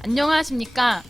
안녕하십니까.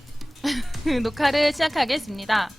녹화를 시작하겠습니다.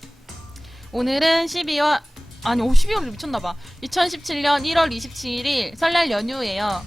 오늘은 12월, 아니, 오, 12월이 미쳤나봐. 2017년 1월 27일 설날 연휴예요.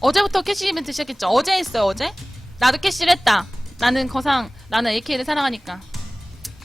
어제부터 캐시 이벤트 시작했죠. 어제 했어요, 어제? 나도 캐시를 했다. 나는 거상, 나는 AK를 사랑하니까.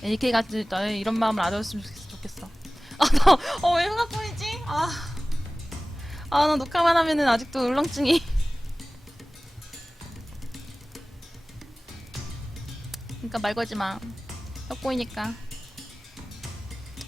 AK가 나의 이런 마음을 알아줬으면 좋겠어. 아, 나, 어, 왜 흉악보이지? 아. 아, 나 녹화만 하면은 아직도 울렁증이. 그러니까 말 걸지 마. 혁 보이니까.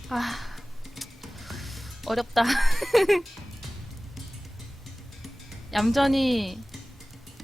아. 어렵다. 얌전히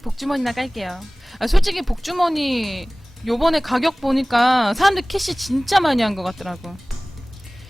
복주머니나 깔게요. 아, 솔직히 복주머니 요번에 가격 보니까 사람들 캐시 진짜 많이 한 것 같더라고.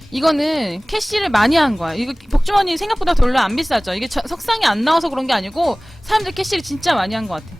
이거는 캐시를 많이 한 거야. 이거 복주머니 생각보다 별로 안 비싸죠. 이게 저- 석상이 안 나와서 그런 게 아니고 사람들 캐시를 진짜 많이 한 것 같아.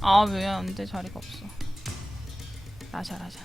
아 왜 안 돼? 자리가 없어. 라자 라자.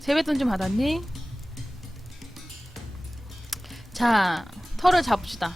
세뱃돈 좀 받았니? 자 털을 잡읍시다.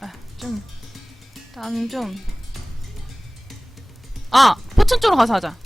아, 좀 다음 좀. 아 포천 쪽으로 가서 하자.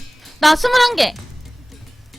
나 스물한 개.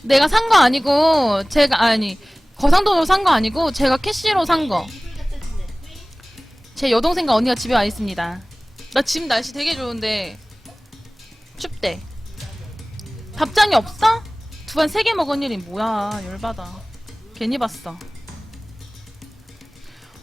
내가 산 거 아니고 제가 아니 거상돈으로 산 거 아니고 제가 캐시로 산 거. 제 여동생과 언니가 집에 와 있습니다. 나 지금 날씨 되게 좋은데 춥대. 답장이 없어? 두번세개 먹은 일이 뭐야 열받아. 괜히 봤어.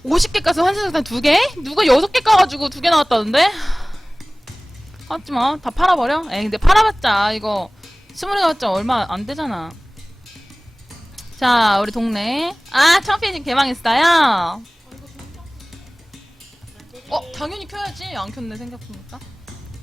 50개 까서 환승석탄 두 개? 누가 여섯 개 까가지고 두 개 나왔다던데? 하지마 다 팔아버려? 에이 근데 팔아봤자 이거 스물에 가봤자 얼마 안 되잖아. 자, 우리 동네. 아, 청피님 개망했어요. 어, 당연히 켜야지. 안 켰네, 생각해보니까.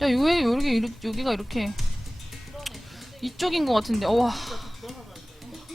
야, 왜 여기, 이렇게, 여기가 이렇게. 이쪽인 것 같은데, 어, 와.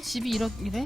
집이 이러, 이래?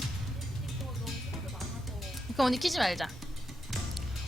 그럼 언니 키지 말자.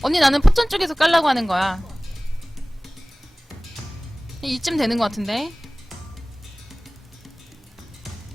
언니 나는 포천 쪽에서 깔라고 하는 거야. 이쯤 되는 것 같은데.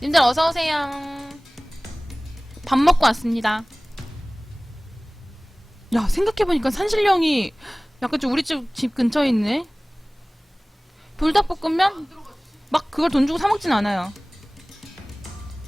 님들 어서오세요. 밥 먹고 왔습니다. 야, 생각해보니까 산신령이 약간 좀 우리 집, 집 근처에 있네? 불닭볶음면? 막 그걸 돈 주고 사 먹진 않아요.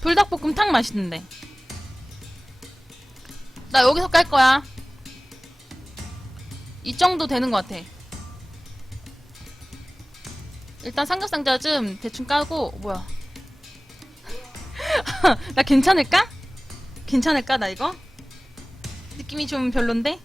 불닭볶음 탕 맛있는데. 나 여기서 깔 거야. 이 정도 되는 것 같아. 일단 삼겹상자 좀 대충 까고, 뭐야. 나 괜찮을까? 괜찮을까 나 이거? 느낌이 좀 별론데?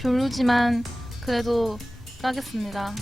별로지만 그래도 까겠습니다.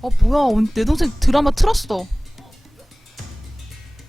어 뭐야 언- 내 동생 드라마 틀었어.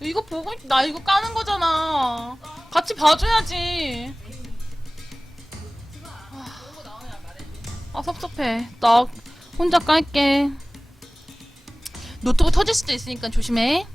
이거 보고 있- 나 이거 까는 거잖아. 같이 봐줘야지. 아 섭섭해. 나 혼자 깔게. 노트북 터질 수도 있으니까 조심해.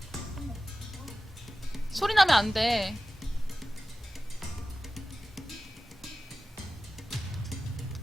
소리 나면 안 돼.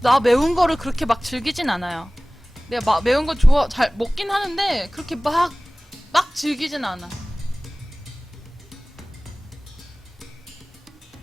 나 매운 거를 그렇게 막 즐기진 않아요. 내가 막 매운 거 좋아 잘 먹긴 하는데 그렇게 막 막 즐기진 않아.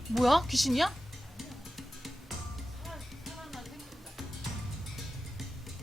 뭐야? 귀신이야?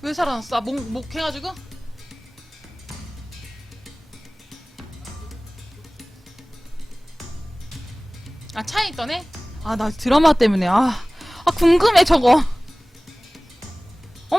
왜 살아났어? 아, 목, 목 해가지고? 아, 차에 있던 애? 아, 나 드라마 때문에, 아. 아, 궁금해, 저거.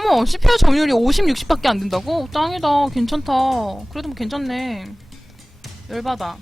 어머, CPU 점유율이 50, 60밖에 안 된다고? 짱이다. 괜찮다. 그래도 뭐 괜찮네. 열받아.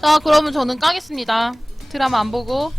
자, 그러면 저는 까겠습니다. 드라마 안 보고.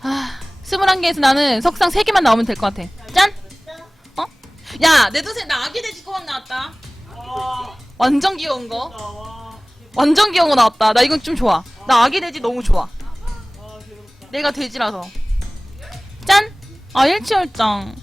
아, 21개에서 나는 석상 3개만 나오면 될 것 같아. 짠! 어? 야, 내 동생 나 아기 돼지 꼬막 나왔다. 완전 귀여운 거. 완전 귀여운 거 나왔다. 나 이건 좀 좋아. 나 아기 돼지 너무 좋아. 내가 돼지라서. 짠! 아, 일치월장.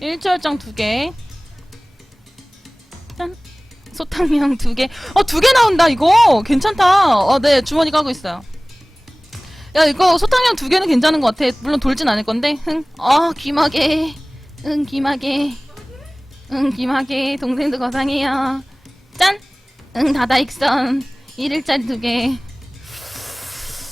일치월장 두 개. 짠. 소탕이랑 두 개. 어, 두 개 나온다, 이거. 괜찮다. 어, 네, 주머니 까고 있어요. 야, 이거 소탕이랑 두 개는 괜찮은 것 같아. 물론 돌진 않을 건데. 흥. 아, 귀마개. 응, 귀마개. 응, 귀마개. 동생도 거상해요. 짠! 응, 다다익선. 1일짜리 두 개.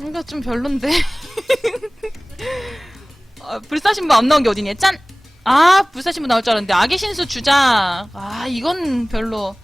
이거 좀 별론데. 아, 불사신부 안 나온 게 어디니? 짠! 아, 불사신부 나올 줄 알았는데. 아기 신수 주작. 아, 이건 별로.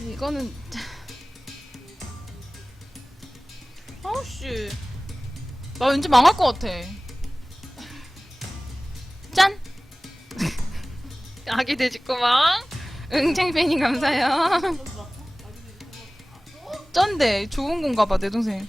이거는. 아우씨. 나 왠지 망할 것 같아. 짠! 아기 돼지꼬망. 응, 챙팬이 감사해요. 쩐데 좋은 건가 봐, 내 동생.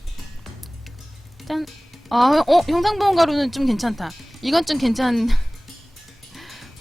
짠. 아, 어, 형상보험 가루는 좀 괜찮다. 이건 좀 괜찮,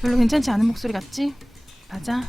별로 괜찮지 않은 목소리 같지? 맞아.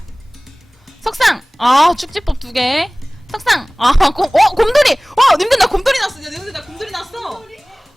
석상! 아, 축지법 두 개. 석상! 아, 곰, 어, 곰돌이! 어, 님들 나 곰돌이 났어. 야, 님들 나 곰돌이 났어.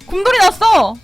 곰돌이 났어.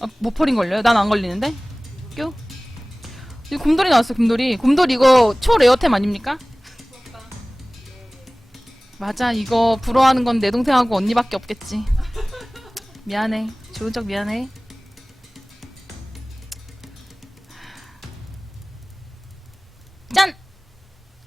아, 못 버린 걸려요? 난 안 걸리는데? 뀨. 이 곰돌이 나왔어, 곰돌이. 곰돌이 이거 초레어템 아닙니까? 맞아, 이거 부러워하는 건 내 동생하고 언니밖에 없겠지. 미안해. 좋은 척 미안해.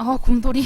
아, 곰돌이.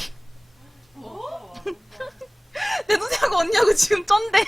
내 동생하고 언니하고 지금 쩐데.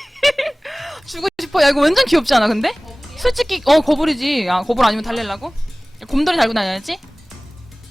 주고 싶어. 야, 이거 완전 귀엽지 않아, 근데? 솔직히, 어, 거불이지. 야, 거불 아니면 달래려고? 야, 곰돌이 달고 다녀야지?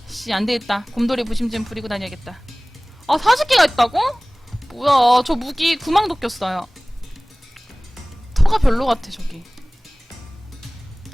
씨, 안 되겠다. 곰돌이 부심좀 부리고 다녀야겠다. 아, 40개가 있다고? 뭐야, 저 무기 구망도 꼈어요. 터가 별로 같아, 저기.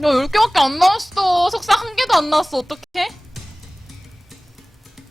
야, 10개밖에 안 나왔어. 석사 한 개도 안 나왔어. 어떡해?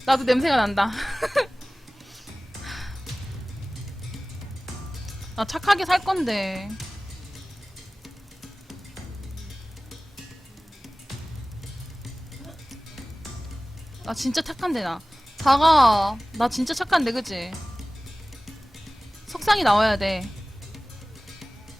나도 냄새가 난다. 나 착하게 살 건데. 나 진짜 착한데, 나. 다가, 나 진짜 착한데, 그지? 석상이 나와야 돼.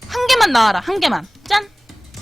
한 개만 나와라, 한 개만. 짠!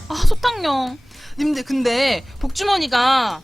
아, 소탕령. 님들, 근데, 복주머니가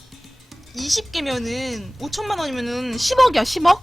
20개면은, 5천만 원이면은 10억이야, 10억?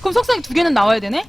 그럼 석상이 두 개는 나와야 되네?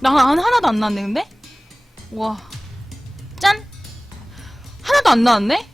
나 한, 하나도 안 나왔네, 근데? 와. 짠! 하나도 안 나왔네?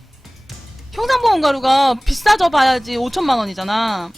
형상보험 가루가 비싸져 봐야지 5천만 원이잖아.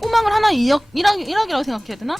꼬망을 하나 2억, 1억, 1억이라고 생각해야 되나?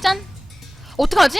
짠! 어떡하지?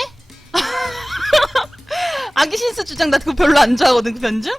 아기 신수 주장 나 그거 별로 안 좋아하거든, 그 변증?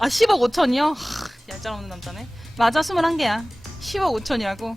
아, 10억 5천이요? 하, 얄짤 없는 남자네. 맞아, 21개야. 10억 5천이라고.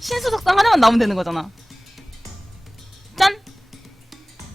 신수 석상 하나만 나오면 되는 거잖아. 짠!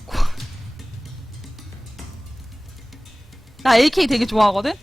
고- 나 AK 되게 좋아하거든?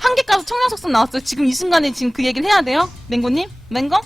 한 개 까서 청량석상 나왔어요. 지금 이 순간에 지금 그 얘기를 해야 돼요? 맹고님? 맹고?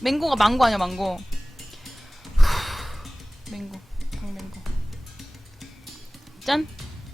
맹고가 망고 아니야, 망고. 후, 맹고. 짠.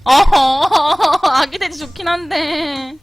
어, 아기 돼지 좋긴 한데.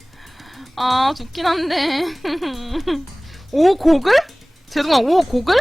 아, 좋긴 한데. 오, 고글? 제동아, 오, 고글?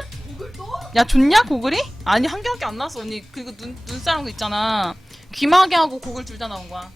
야, 좋냐, 고글이? 아니, 한 개밖에 안 나왔어, 언니. 그리고 눈, 눈사람 거 있잖아. 귀마개 하고 고글 둘 다 나온 거야.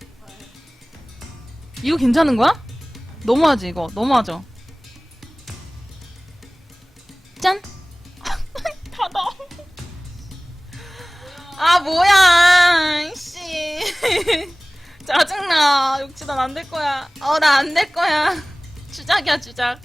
이거 괜찮은 거야? 너무하지, 이거. 너무하죠? 짠! 닫아. 아, 뭐야, 씨. 짜증나. 욕지단 안될 거야. 어, 나 안 될 거야. 주작이야, 주작.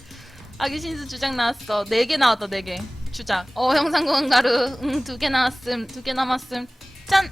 아기 신수 주작 나왔어. 네 개 나왔다, 네 개. 주작. 어, 형상공원 가루. 응, 두 개 나왔음. 두 개 남았음. 짠!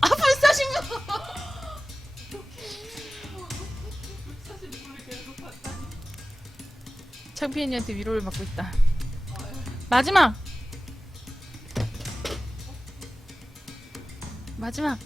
아, 불사 신부! 창피언니한테 위로를 받고 있다. 마지막! 마지막!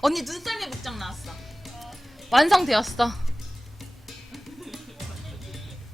언니 눈썰매 복장 나왔어. 완성되었어.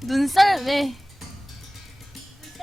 눈썰매.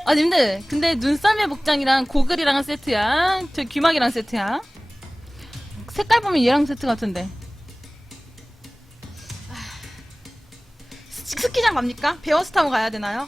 아, 님들, 근데 눈썰매 복장이랑 고글이랑 세트야. 저 귀막이랑 세트야. 색깔 보면 얘랑 세트 같은데. 아, 스- 스키장 갑니까? 베어스 타고 가야 되나요?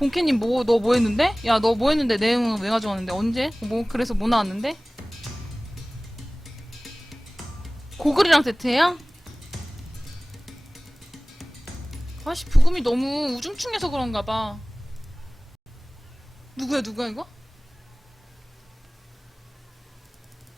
본캐님 뭐, 너 뭐 했는데? 야, 너 뭐 했는데 내용은 왜 가져왔는데? 언제? 뭐, 그래서 뭐 나왔는데? 고글이랑 세트예요? 아씨, 부금이 너무 우중충해서 그런가 봐. 누구야, 누구야, 이거?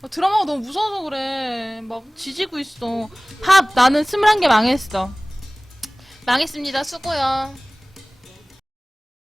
어, 드라마가 너무 무서워서 그래. 막 지지고 있어. 밥 나는 21개 망했어. 망했습니다. 수고요.